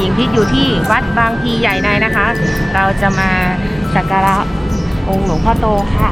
หญิงพิษอยู่ที่วัดบางพีใหญ่ในนะคะ เราจะมาสักการะองค์หลวงพ่อโตค่ะ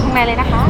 ข้างในเลยนะคะ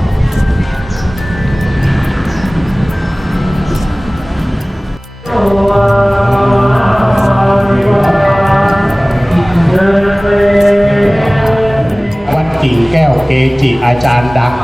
วัดกิ่งแก้วเกจิอาจารย์ดัง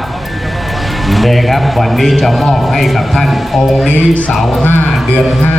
เลยครับวันนี้จะมอบให้กับท่านองค์นี้เสาห้าเดือนห้า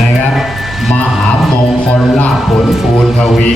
นะครับ มหามงคลลาภผลฟูลทวี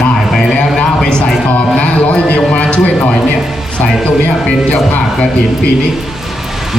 ได้ไปแล้วนะเอาไปใส่ขอบนะ ร้อยเดียวมาช่วยหน่อยเนี่ย ใส่ตรงเนี้ยเป็นเจ้าภาพกระถินปีนี้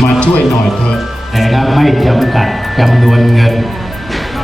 มาช่วยหน่อยเถอะแต่ก็ไม่จำกัดจำนวนเงิน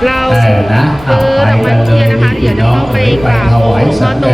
เราเออนะซื้อดอกไม้ทูบเทียนนะคะ เดี๋ยวจะต้องไปกราบหลวงพ่อโต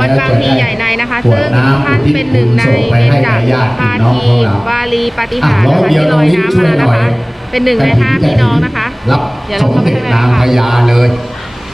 วัดบางพีใหญ่ในนะคะ ซึ่งท่านเป็นหนึ่งในเนจากพาทีวาลีปาฏิหาริย์นะคะที่ลอยน้ำมานะคะ เป็นหนึ่งในห้าพี่น้องนะคะรับเดี๋ยวสเรามเข้าไปเด็จข้างในนางพค่ะญาเลย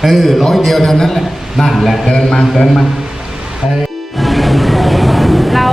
เออร้อยเดียวเท่านั้นแหละนั่นแหละเดินมาเดินมาเออเรา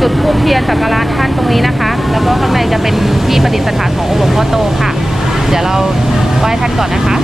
จุดธูปเทียนสักการะท่านตรงนี้นะคะ แล้วก็ข้างในจะเป็นที่ประดิษฐานขององค์หลวงพ่อโตค่ะ เดี๋ยวเราไหว้ท่านก่อนนะคะ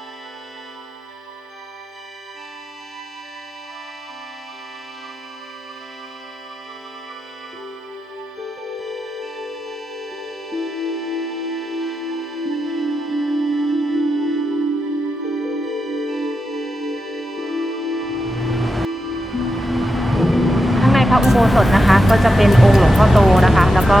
เป็นองค์หลวงพ่อโตนะคะ แล้วก็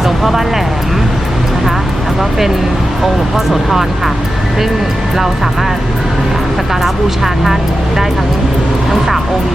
หลวงพ่อบ้านแหลมนะคะ แล้วก็เป็นองค์หลวงพ่อโสธรค่ะ ซึ่งเราสามารถสักการะบูชาท่านได้ทั้งทั้งสามองค์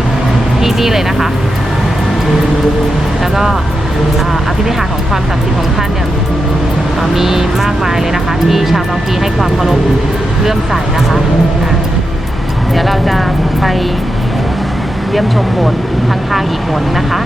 ที่นี่เลยนะคะ แล้วก็อภินิหารของความศักดิ์สิทธิ์ของท่านเนี่ยมีมากมายเลยนะคะ ที่ชาวบางพีให้ความเคารพเลื่อมใสนะคะ เดี๋ยวเราจะไปเยี่ยมชมโบสถ์ข้างๆอีกหนนะคะ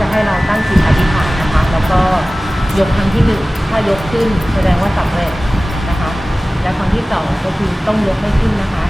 จะให้เราตั้งจิตอธิษฐานนะคะ แล้วก็ยกครั้งที่หนึ่งถ้ายกขึ้นแสดงว่าสำเร็จนะคะ และครั้งที่สองก็คือต้องยกไม่ขึ้นนะคะ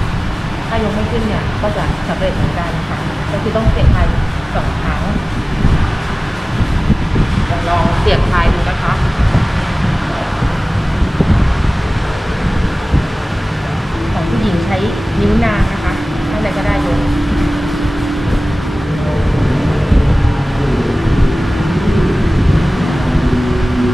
ถ้ายกไม่ขึ้นเนี่ยก็จะสำเร็จเหมือนกันค่ะก็คือต้องเสี่ยงทายสองครั้งลองเสี่ยงทายดูนะคะ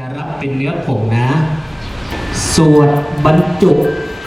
จะรับเป็นเนื้อผงนะ สวดบรรจุ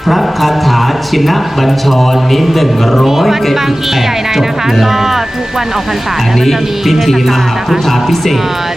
พระคาถาชินะบัญชรนี้หนึ่งร้อยวัดกับบางอีกพีแปดใหญ่ในจบนะคะเลก็ยทุกวันออกพรรษาอันนี้ก็จะมีพิธีเทศกาลมหาพุทธาพิเศษกเอ่อ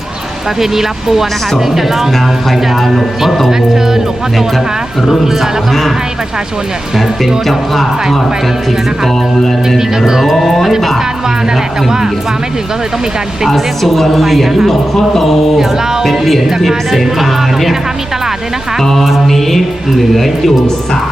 ประเพณีรับบัวนะคะสมซึ่งจะล่องเด็จนางพญาหลวงพ่อโตอัญเชิญหลวงพ่อโตนะคะนะครับลงเรือรุ่นแล้วก็35ให้ประชาชนเนี่ยนั้นเป็นเจ้าภาพทอดกฐินกองละจริงๆก็คือ100มันจะเป็นการวางนั่นแหละบาทแต่ว่าหนึ่งเหรียญวางไม่ถึงก็เลยต้องมีการเป็นอะเรียกส่วนเหรียญหลวงพ่อโตเดี๋ยวเราเป็นเหรียญจะพิมพาพ์เสเดินมาเนี่ยนะคะมีตลาดด้วยนะคะ ตอนนี้เหลืออยู่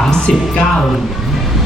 39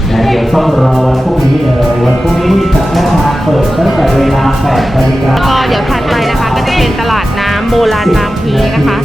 เหรียญและเดี๋ยวต้องรอวันพรุ่งนี้เลยวันพรุ่งนี้จะได้มาเปิดตั้งแต่เวลา8นาฬิกาก็เดี๋ยวถัดไปนะคะก็จะเป็นตลาดน้ำ โบราณบางพลีนะคะ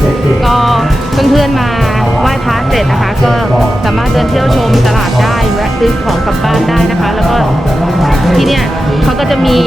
ก็เพื่อนๆมาไหว้พระเสร็จนะคะ ก็สามารถเดินเที่ยวชมตลาดได้แวะซื้อของกลับบ้านได้นะคะ แล้วก็ที่เนี่ยเขาก็จะมี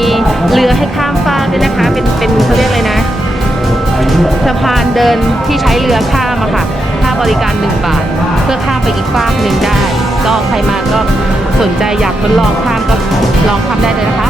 เรือให้ข้ามฟากด้วยนะคะ เป็นเป็นเขาเรียกอะไรนะสะพานเดินที่ใช้เรือข้ามอะค่ะ ค่าบริการ 1 บาท เพื่อข้ามไปอีกฟากหนึ่งได้ ก็ใครมาก็สนใจอยากทดลองข้ามก็ลองข้ามได้เลยนะคะ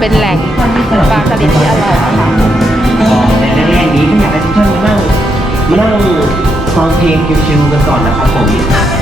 เป็นแหล่งปลาสลิดที่อร่อยนะคะในแรกๆนี้ก็อยากให้ทุกท่านมานั่งมานั่งฟังเพลงชิวๆกันก่อนนะครับผม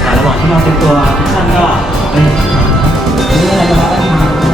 แต่ระหว่างที่เราเป็นตัวทุกท่านก็เอ้ยซื้ออะไรกันก็ได้นะครับ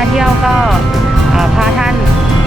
มาเที่ยวก็พาท่าน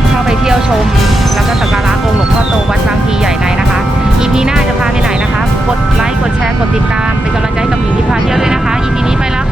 เข้าไปเที่ยวชม แล้วก็สักการะองค์หลวงพ่อโตวัดบางพีใหญ่ในนะคะ อีพีหน้าจะพาไปไหนนะคะ กดไลค์กดแชร์กดติดตามเป็นกำลังใจกับหญิงที่พาเที่ยวด้วยนะคะ อีพีนี้ไปแล้ว